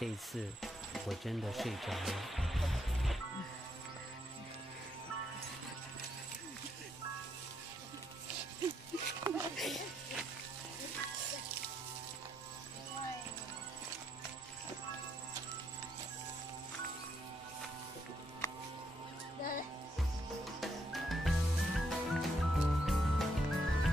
这一次我真的睡着了。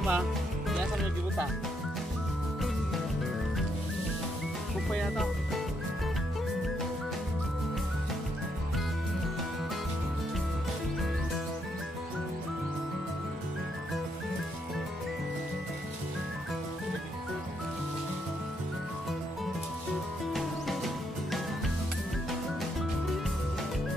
memang dia sambil buta.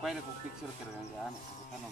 kwa ile kufikisha ile kitu gani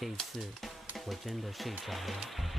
这一次我真的睡着了。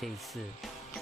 这一次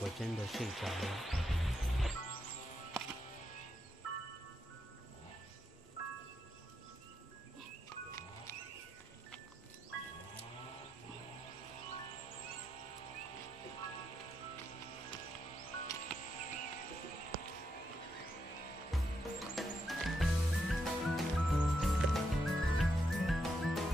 我真的睡着了。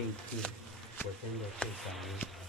最近我真的是想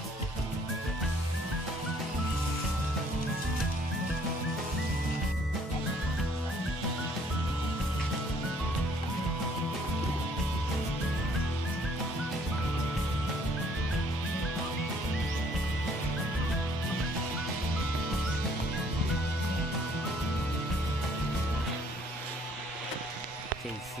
这。次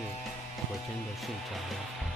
我真的睡着了。